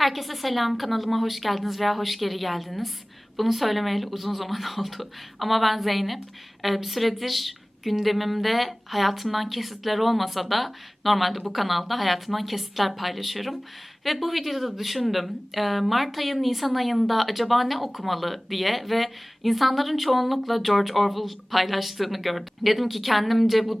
Herkese selam, kanalıma hoş geldiniz veya hoş geri geldiniz. Bunu söylemeyeli uzun zaman oldu. Ama ben Zeynep. Ee, bir süredir gündemimde hayatımdan kesitler olmasa da normalde bu kanalda hayatımdan kesitler paylaşıyorum. Ve bu videoda da düşündüm. Ee, Mart ayı, Nisan ayında acaba ne okumalı diye ve insanların çoğunlukla George Orwell paylaştığını gördüm. Dedim ki kendimce bu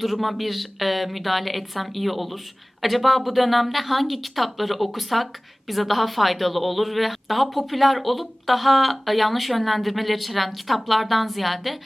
duruma bir e, müdahale etsem iyi olur. Acaba bu dönemde hangi kitapları okusak bize daha faydalı olur ve daha popüler olup daha e, yanlış yönlendirmeler içeren kitaplardan ziyade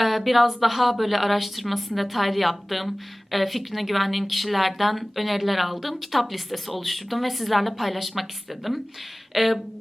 e, biraz daha böyle araştırmasını detaylı yaptığım, e, fikrine güvendiğim kişilerden öneriler aldığım kitap listesi oluşturdum ve sizlerle paylaşmak istedim.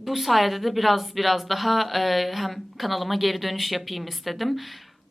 Bu sayede de biraz biraz daha hem kanalıma geri dönüş yapayım istedim.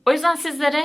O yüzden sizlere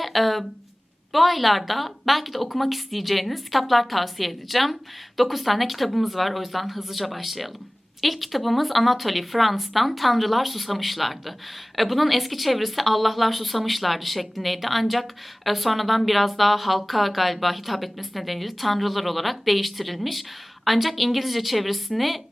bu aylarda belki de okumak isteyeceğiniz kitaplar tavsiye edeceğim. 9 tane kitabımız var o yüzden hızlıca başlayalım. İlk kitabımız Anatoly Frans'tan Tanrılar Susamışlardı. E, Bunun eski çevirisi Allahlar Susamışlardı şeklindeydi ancak e, sonradan biraz daha halka galiba hitap etmesi nedeniyle Tanrılar olarak değiştirilmiş. Ancak İngilizce çevirisini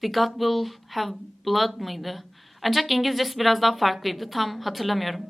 The God Will Have Blood mıydı? Ancak İngilizcesi biraz daha farklıydı. Tam hatırlamıyorum.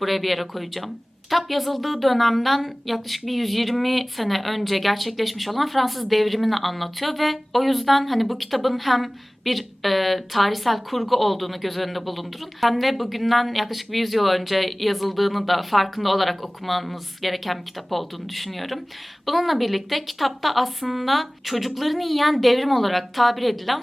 Buraya bir yere koyacağım. Kitap yazıldığı dönemden yaklaşık bir 120 sene önce gerçekleşmiş olan Fransız devrimini anlatıyor ve o yüzden hani bu kitabın hem bir e, tarihsel kurgu olduğunu göz önünde bulundurun hem de bugünden yaklaşık bir 100 yıl önce yazıldığını da farkında olarak okumanız gereken bir kitap olduğunu düşünüyorum. Bununla birlikte kitapta aslında çocuklarını yiyen devrim olarak tabir edilen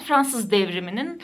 Fransız devriminin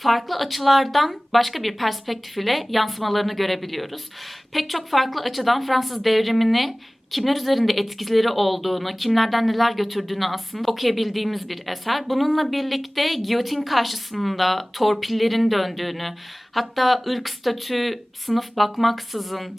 farklı açılardan başka bir perspektif ile yansımalarını görebiliyoruz. Pek çok farklı açıdan Fransız devrimini kimler üzerinde etkileri olduğunu, kimlerden neler götürdüğünü aslında okuyabildiğimiz bir eser. Bununla birlikte giyotin karşısında torpillerin döndüğünü, hatta ırk statü, sınıf bakmaksızın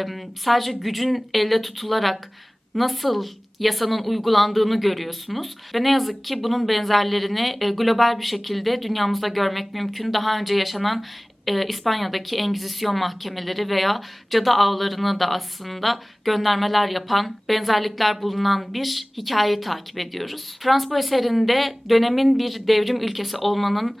sadece gücün elde tutularak nasıl yasanın uygulandığını görüyorsunuz. Ve ne yazık ki bunun benzerlerini e, global bir şekilde dünyamızda görmek mümkün. Daha önce yaşanan e, İspanya'daki Engizisyon mahkemeleri veya cadı avlarına da aslında göndermeler yapan, benzerlikler bulunan bir hikayeyi takip ediyoruz. Frans bu eserinde dönemin bir devrim ülkesi olmanın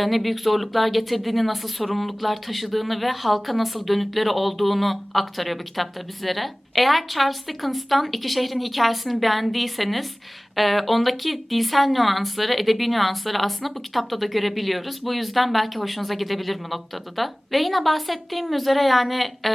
ne büyük zorluklar getirdiğini, nasıl sorumluluklar taşıdığını ve halka nasıl dönütleri olduğunu aktarıyor bu kitapta bizlere. Eğer Charles Dickens'tan İki Şehrin Hikayesini beğendiyseniz e, ondaki dilsel nüansları, edebi nüansları aslında bu kitapta da görebiliyoruz. Bu yüzden belki hoşunuza gidebilir bu noktada da. Ve yine bahsettiğim üzere yani e,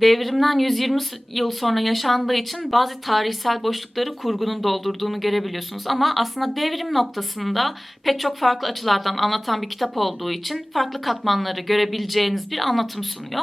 devrimden 120 yıl sonra yaşandığı için bazı tarihsel boşlukları kurgunun doldurduğunu görebiliyorsunuz. Ama aslında devrim noktasında pek çok farklı açılardan anlatan bir kitap olduğu için farklı katmanları görebileceğiniz bir anlatım sunuyor.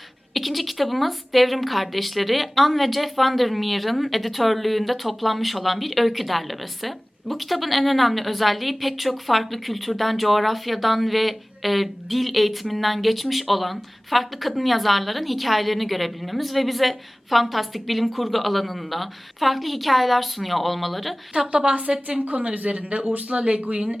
İkinci kitabımız Devrim Kardeşleri. Anne ve Jeff Vandermeer'ın editörlüğünde toplanmış olan bir öykü derlemesi. Bu kitabın en önemli özelliği pek çok farklı kültürden, coğrafyadan ve e, dil eğitiminden geçmiş olan farklı kadın yazarların hikayelerini görebilmemiz ve bize fantastik bilim kurgu alanında farklı hikayeler sunuyor olmaları. Kitapta bahsettiğim konu üzerinde Ursula Le Guin,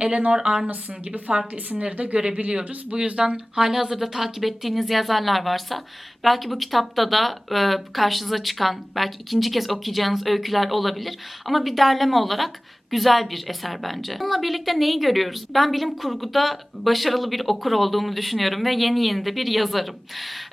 Eleanor Arnason gibi farklı isimleri de görebiliyoruz. Bu yüzden hali hazırda takip ettiğiniz yazarlar varsa belki bu kitapta da e, karşınıza çıkan, belki ikinci kez okuyacağınız öyküler olabilir. Ama bir derleme olarak güzel bir eser bence. Bununla birlikte neyi görüyoruz? Ben bilim kurguda başarılı bir okur olduğumu düşünüyorum ve yeni yeni de bir yazarım.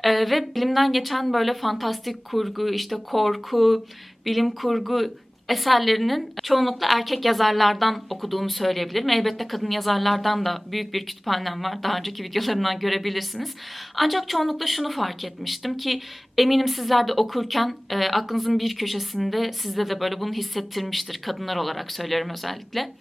Ee, ve bilimden geçen böyle fantastik kurgu, işte korku, bilim kurgu eserlerinin çoğunlukla erkek yazarlardan okuduğumu söyleyebilirim. Elbette kadın yazarlardan da büyük bir kütüphanem var. Daha önceki videolarımdan görebilirsiniz. Ancak çoğunlukla şunu fark etmiştim ki eminim sizler de okurken e, aklınızın bir köşesinde sizde de böyle bunu hissettirmiştir. Kadınlar olarak söylüyorum özellikle.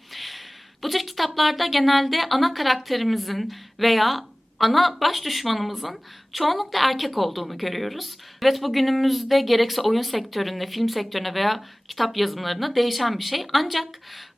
Bu tür kitaplarda genelde ana karakterimizin veya ana baş düşmanımızın çoğunlukla erkek olduğunu görüyoruz. Evet bu günümüzde gerekse oyun sektöründe, film sektörüne veya kitap yazımlarına değişen bir şey. Ancak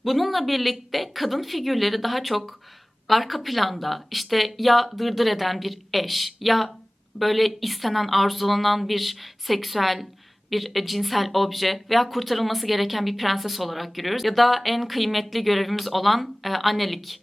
bununla birlikte kadın figürleri daha çok arka planda işte ya dırdır eden bir eş ya böyle istenen arzulanan bir seksüel bir e, cinsel obje veya kurtarılması gereken bir prenses olarak görüyoruz. Ya da en kıymetli görevimiz olan e, annelik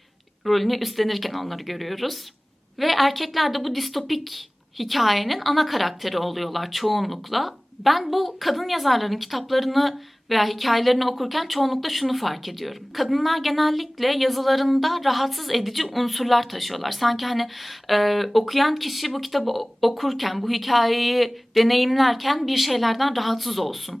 rolünü üstlenirken onları görüyoruz. Ve erkekler de bu distopik hikayenin ana karakteri oluyorlar çoğunlukla. Ben bu kadın yazarların kitaplarını veya hikayelerini okurken çoğunlukla şunu fark ediyorum. Kadınlar genellikle yazılarında rahatsız edici unsurlar taşıyorlar. Sanki hani e, okuyan kişi bu kitabı okurken, bu hikayeyi deneyimlerken bir şeylerden rahatsız olsun.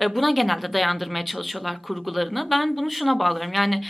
E, buna genelde dayandırmaya çalışıyorlar kurgularını. Ben bunu şuna bağlıyorum. Yani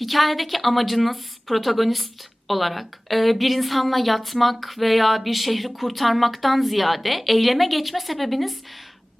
hikayedeki amacınız protagonist olarak e, bir insanla yatmak veya bir şehri kurtarmaktan ziyade eyleme geçme sebebiniz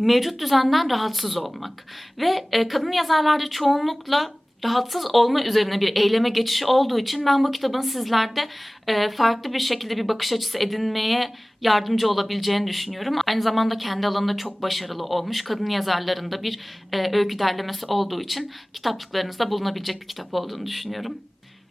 mevcut düzenden rahatsız olmak. Ve e, kadın yazarlarda çoğunlukla rahatsız olma üzerine bir eyleme geçişi olduğu için ben bu kitabın sizlerde e, farklı bir şekilde bir bakış açısı edinmeye yardımcı olabileceğini düşünüyorum. Aynı zamanda kendi alanında çok başarılı olmuş kadın yazarlarında bir e, öykü derlemesi olduğu için kitaplıklarınızda bulunabilecek bir kitap olduğunu düşünüyorum.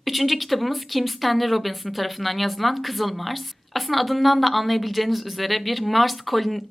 Üçüncü kitabımız Kim Stanley Robinson tarafından yazılan Kızıl Mars. Aslında adından da anlayabileceğiniz üzere bir Mars koloni,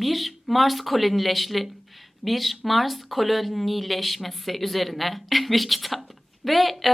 bir Mars kolonileşli bir Mars kolonileşmesi üzerine bir kitap. Ve e,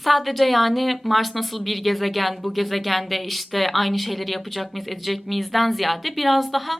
sadece yani Mars nasıl bir gezegen, bu gezegende işte aynı şeyleri yapacak mıyız, edecek miyizden ziyade biraz daha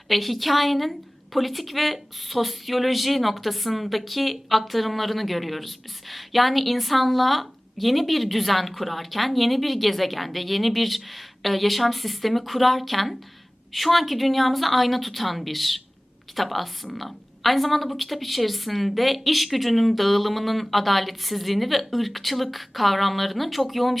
e, hikayenin politik ve sosyoloji noktasındaki aktarımlarını görüyoruz biz. Yani insanlığa yeni bir düzen kurarken, yeni bir gezegende, yeni bir e, yaşam sistemi kurarken şu anki dünyamızı ayna tutan bir kitap aslında. Aynı zamanda bu kitap içerisinde iş gücünün dağılımının adaletsizliğini ve ırkçılık kavramlarının çok yoğun bir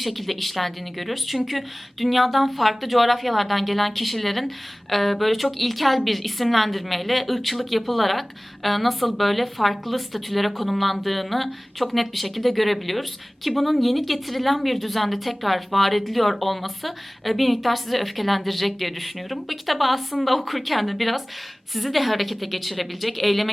şekilde işlendiğini görüyoruz. Çünkü dünyadan farklı coğrafyalardan gelen kişilerin e, böyle çok ilkel bir isimlendirmeyle ırkçılık yapılarak e, nasıl böyle farklı statülere konumlandığını çok net bir şekilde görebiliyoruz. Ki bunun yeni getirilen bir düzende tekrar var ediliyor olması e, bir miktar sizi öfkelendirecek diye düşünüyorum. Bu kitabı aslında okurken de biraz sizi de harekete geçirebilecek, eyleme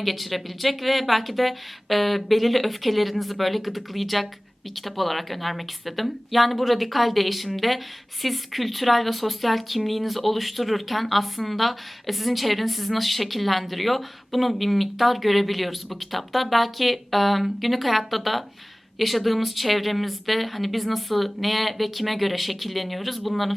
geçirebilecek ve belki de e, belirli öfkelerinizi böyle gıdıklayacak bir kitap olarak önermek istedim. Yani bu radikal değişimde siz kültürel ve sosyal kimliğinizi oluştururken aslında e, sizin çevreniz sizi nasıl şekillendiriyor bunu bir miktar görebiliyoruz bu kitapta. Belki e, günlük hayatta da yaşadığımız çevremizde hani biz nasıl neye ve kime göre şekilleniyoruz bunların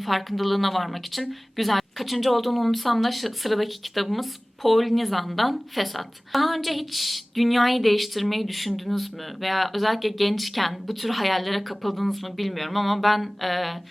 farkındalığına varmak için güzel. Kaçıncı olduğunu unutsam da sıradaki kitabımız Paul Nizan'dan Fesat. Daha önce hiç dünyayı değiştirmeyi düşündünüz mü? Veya özellikle gençken bu tür hayallere kapıldınız mı bilmiyorum ama ben e,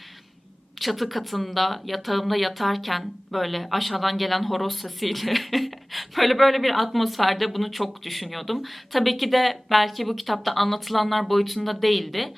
çatı katında yatağımda yatarken böyle aşağıdan gelen horoz sesiyle böyle böyle bir atmosferde bunu çok düşünüyordum. Tabii ki de belki bu kitapta anlatılanlar boyutunda değildi.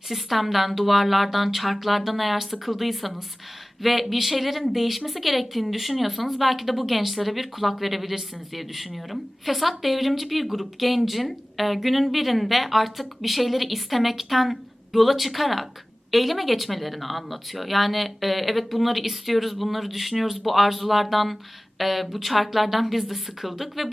Sistemden, duvarlardan, çarklardan eğer sıkıldıysanız ve bir şeylerin değişmesi gerektiğini düşünüyorsanız belki de bu gençlere bir kulak verebilirsiniz diye düşünüyorum. Fesat devrimci bir grup gencin e, günün birinde artık bir şeyleri istemekten yola çıkarak eyleme geçmelerini anlatıyor. Yani e, evet bunları istiyoruz, bunları düşünüyoruz, bu arzulardan, e, bu çarklardan biz de sıkıldık ve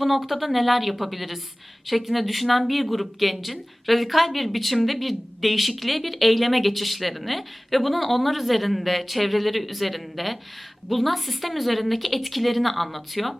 bu noktada neler yapabiliriz şeklinde düşünen bir grup gencin radikal bir biçimde bir değişikliğe, bir eyleme geçişlerini ve bunun onlar üzerinde, çevreleri üzerinde, bulunan sistem üzerindeki etkilerini anlatıyor.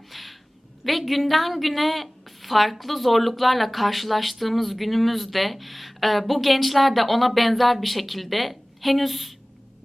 Ve günden güne farklı zorluklarla karşılaştığımız günümüzde e, bu gençler de ona benzer bir şekilde henüz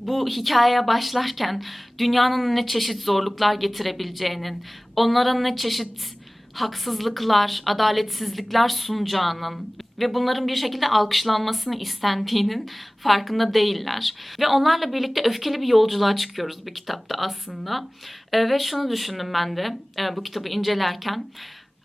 bu hikayeye başlarken dünyanın ne çeşit zorluklar getirebileceğinin, onlara ne çeşit haksızlıklar, adaletsizlikler sunacağının ve bunların bir şekilde alkışlanmasını istendiğinin farkında değiller. Ve onlarla birlikte öfkeli bir yolculuğa çıkıyoruz bu kitapta aslında. E, ve şunu düşündüm ben de e, bu kitabı incelerken.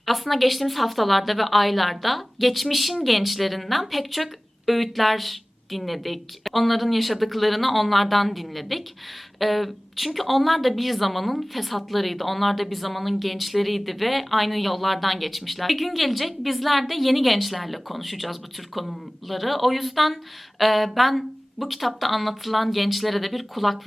Aslında geçtiğimiz haftalarda ve aylarda geçmişin gençlerinden pek çok öğütler dinledik. Onların yaşadıklarını onlardan dinledik. Ee, çünkü onlar da bir zamanın fesatlarıydı. Onlar da bir zamanın gençleriydi ve aynı yollardan geçmişler. Bir gün gelecek bizler de yeni gençlerle konuşacağız bu tür konuları. O yüzden e, ben bu kitapta anlatılan gençlere de bir kulak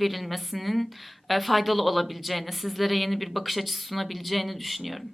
verilmesinin e, faydalı olabileceğini, sizlere yeni bir bakış açısı sunabileceğini düşünüyorum.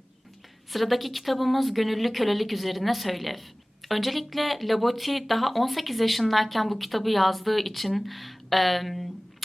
Sıradaki kitabımız Gönüllü Kölelik üzerine Söylev. Öncelikle Laboti daha 18 yaşındayken bu kitabı yazdığı için e,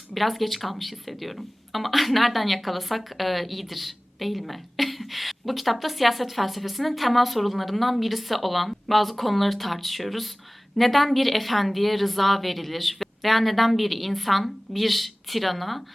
biraz geç kalmış hissediyorum. Ama nereden yakalasak e, iyidir değil mi? bu kitapta siyaset felsefesinin temel sorunlarından birisi olan bazı konuları tartışıyoruz. Neden bir efendiye rıza verilir veya neden bir insan bir tirana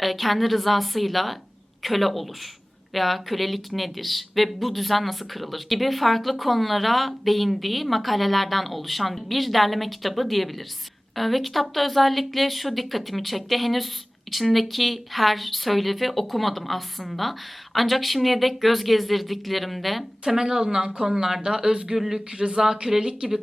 e, kendi rızasıyla köle olur? Veya kölelik nedir ve bu düzen nasıl kırılır gibi farklı konulara değindiği makalelerden oluşan bir derleme kitabı diyebiliriz. Ee, Ve kitapta özellikle şu dikkatimi çekti. Henüz içindeki her söylevi okumadım aslında. Ancak şimdiye dek göz gezdirdiklerimde temel alınan konularda özgürlük, rıza, kölelik gibi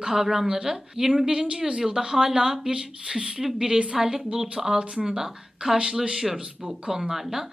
kavramları 21. yüzyılda hala bir süslü bireysellik bulutu altında karşılaşıyoruz bu konularla.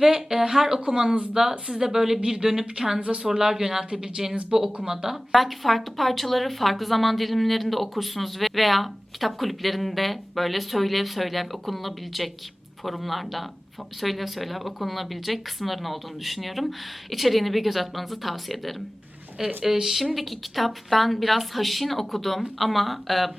Ve e, her okumanızda siz de böyle bir dönüp kendinize sorular yöneltebileceğiniz bu okumada belki farklı parçaları farklı zaman dilimlerinde okursunuz ve veya kitap kulüplerinde böyle söylev söylev okunulabilecek forumlarda fo- söylev söylev okunulabilecek kısımların olduğunu düşünüyorum. İçeriğine bir göz atmanızı tavsiye ederim. E, e, şimdiki kitap ben biraz haşin okudum ama e,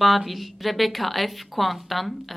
Babil, Rebecca F. Kuang'dan e,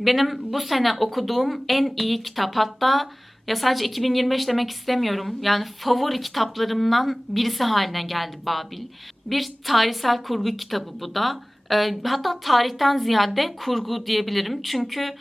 benim bu sene okuduğum en iyi kitap. Hatta ya sadece 2025 demek istemiyorum. Yani favori kitaplarımdan birisi haline geldi Babil. Bir tarihsel kurgu kitabı bu da. E, hatta tarihten ziyade kurgu diyebilirim. Çünkü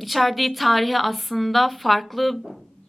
içerdiği tarihi aslında farklı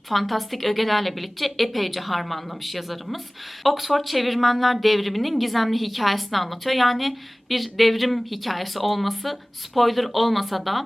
fantastik ögelerle birlikte epeyce harmanlamış yazarımız. Oxford Çevirmenler Devrimi'nin gizemli hikayesini anlatıyor. Yani bir devrim hikayesi olması spoiler olmasa da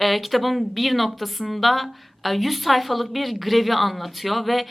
e, kitabın bir noktasında 100 sayfalık bir grevi anlatıyor ve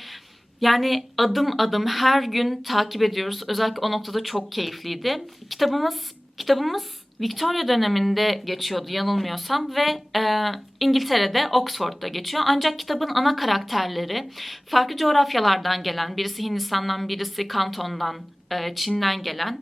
yani adım adım her gün takip ediyoruz. Özellikle o noktada çok keyifliydi. Kitabımız kitabımız Victoria döneminde geçiyordu yanılmıyorsam ve e, İngiltere'de Oxford'da geçiyor. Ancak kitabın ana karakterleri farklı coğrafyalardan gelen, birisi Hindistan'dan, birisi Kanton'dan, e, Çin'den gelen.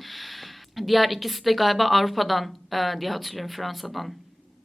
Diğer ikisi de galiba Avrupa'dan e, diye hatırlıyorum Fransa'dan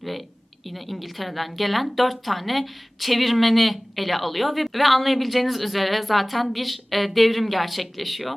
ve yine İngiltere'den gelen dört tane çevirmeni ele alıyor ve, ve anlayabileceğiniz üzere zaten bir e, devrim gerçekleşiyor.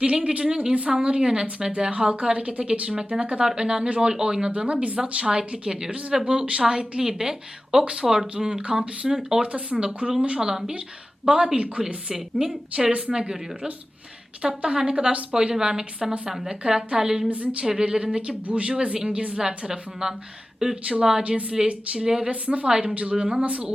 Dilin gücünün insanları yönetmede, halka harekete geçirmekte ne kadar önemli rol oynadığını bizzat şahitlik ediyoruz ve bu şahitliği de Oxford'un kampüsünün ortasında kurulmuş olan bir Babil Kulesi'nin çevresine görüyoruz. Kitapta her ne kadar spoiler vermek istemesem de karakterlerimizin çevrelerindeki burjuvazi İngilizler tarafından ırkçılığa, cinsiyetçiliğe ve sınıf ayrımcılığına nasıl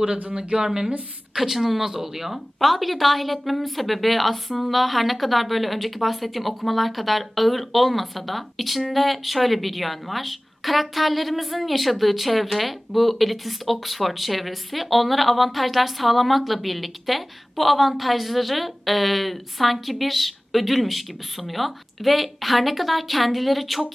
uğradığını görmemiz kaçınılmaz oluyor. Babil'i dahil etmemin sebebi aslında her ne kadar böyle önceki bahsettiğim okumalar kadar ağır olmasa da içinde şöyle bir yön var. Karakterlerimizin yaşadığı çevre, bu elitist Oxford çevresi onlara avantajlar sağlamakla birlikte bu avantajları e, sanki bir ödülmüş gibi sunuyor. Ve her ne kadar kendileri çok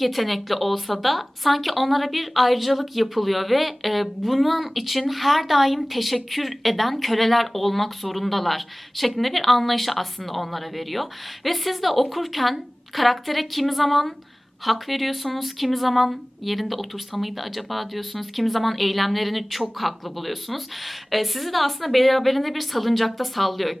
yetenekli olsa da sanki onlara bir ayrıcalık yapılıyor ve e, bunun için her daim teşekkür eden köleler olmak zorundalar şeklinde bir anlayışı aslında onlara veriyor. Ve siz de okurken karaktere kimi zaman hak veriyorsunuz. Kimi zaman yerinde otursa mıydı acaba diyorsunuz. Kimi zaman eylemlerini çok haklı buluyorsunuz. Ee, sizi de aslında beraberinde bir salıncakta sallıyor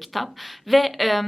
kitap. Ve e,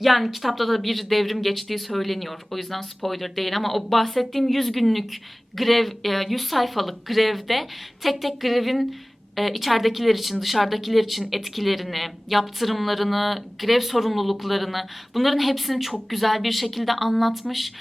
yani kitapta da bir devrim geçtiği söyleniyor. O yüzden spoiler değil ama o bahsettiğim 100 günlük grev, e, 100 sayfalık grevde tek tek grevin e, içeridekiler için, dışarıdakiler için etkilerini, yaptırımlarını, grev sorumluluklarını bunların hepsini çok güzel bir şekilde anlatmış.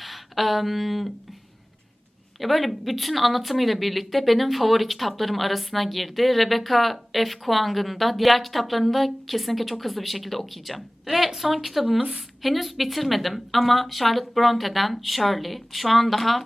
Ya böyle bütün anlatımıyla birlikte benim favori kitaplarım arasına girdi. Rebecca F. Kuang'ın da diğer kitaplarını da kesinlikle çok hızlı bir şekilde okuyacağım. Ve son kitabımız henüz bitirmedim ama Charlotte Bronte'den Shirley. Şu an daha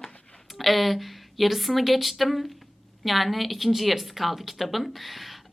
e, yarısını geçtim. Yani ikinci yarısı kaldı kitabın.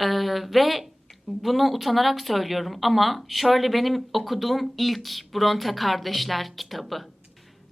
E, ve bunu utanarak söylüyorum ama Shirley benim okuduğum ilk Bronte kardeşler kitabı.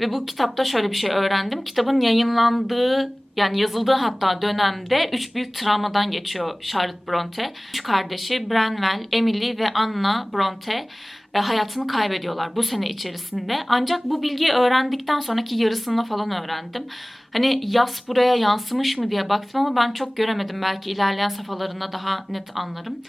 Ve bu kitapta şöyle bir şey öğrendim. Kitabın yayınlandığı yani yazıldığı hatta dönemde üç büyük travmadan geçiyor Charlotte Bronte. Üç kardeşi Branwell, Emily ve Anna Bronte e, hayatını kaybediyorlar bu sene içerisinde. Ancak bu bilgiyi öğrendikten sonraki yarısında falan öğrendim. Hani yaz buraya yansımış mı diye baktım ama ben çok göremedim. Belki ilerleyen safhalarında daha net anlarım.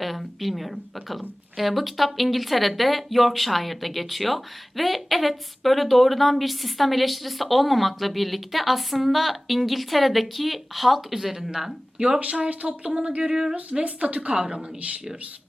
Ee, bilmiyorum bakalım. Ee, bu kitap İngiltere'de Yorkshire'da geçiyor ve evet böyle doğrudan bir sistem eleştirisi olmamakla birlikte aslında İngiltere'deki halk üzerinden Yorkshire toplumunu görüyoruz ve statü kavramını işliyoruz.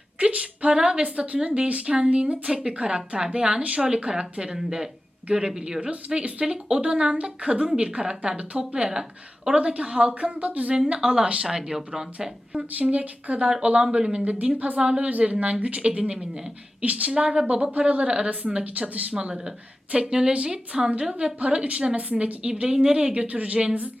Güç, para ve statünün değişkenliğini tek bir karakterde yani şöyle karakterinde görebiliyoruz ve üstelik o dönemde kadın bir karakterde toplayarak oradaki halkın da düzenini ala aşağı ediyor Bronte. Şimdiye kadar olan bölümünde din pazarlığı üzerinden güç edinimini, işçiler ve baba paraları arasındaki çatışmaları, teknoloji, tanrı ve para üçlemesindeki ibreyi nereye götüreceğinizi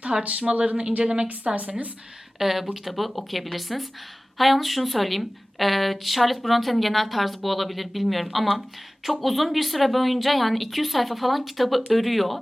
tartışmalarını incelemek isterseniz e, bu kitabı okuyabilirsiniz. Ha yalnız şunu söyleyeyim. E, Charlotte Bronte'nin genel tarzı bu olabilir bilmiyorum ama çok uzun bir süre boyunca yani 200 sayfa falan kitabı örüyor.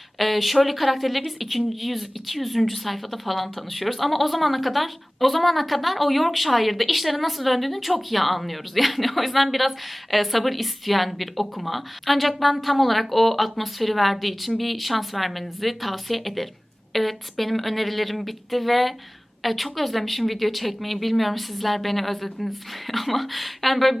E, şöyle karakterle biz 200, 200. sayfada falan tanışıyoruz ama o zamana kadar o zamana kadar o Yorkshire'da işlerin nasıl döndüğünü çok iyi anlıyoruz. Yani o yüzden biraz e, sabır isteyen bir okuma. Ancak ben tam olarak o atmosferi verdiği için bir şans vermenizi tavsiye ederim. Evet benim önerilerim bitti ve e, çok özlemişim video çekmeyi. Bilmiyorum sizler beni özlediniz mi ama yani böyle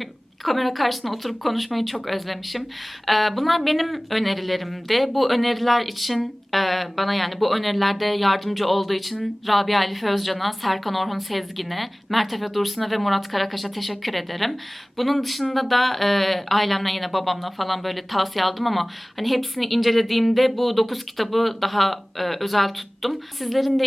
bir kamera karşısında oturup konuşmayı çok özlemişim. E, bunlar benim önerilerimdi. Bu öneriler için e, bana yani bu önerilerde yardımcı olduğu için Rabia Elif Özcan'a, Serkan Orhun Sezgin'e, Mertefe Dursun'a ve Murat Karakaş'a teşekkür ederim. Bunun dışında da e, ailemden yine babamla falan böyle tavsiye aldım ama hani hepsini incelediğimde bu 9 kitabı daha e, özel tuttum. Sizlerin de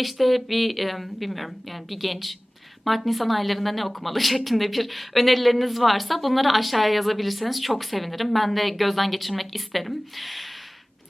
işte bir e, bilmiyorum yani bir genç Mart Nisan aylarında ne okumalı şeklinde bir önerileriniz varsa bunları aşağıya yazabilirseniz çok sevinirim. Ben de gözden geçirmek isterim.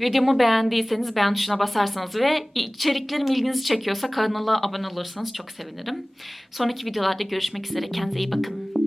Videomu beğendiyseniz beğen tuşuna basarsanız ve içeriklerim ilginizi çekiyorsa kanala abone olursanız çok sevinirim. Sonraki videolarda görüşmek üzere. Kendinize iyi bakın.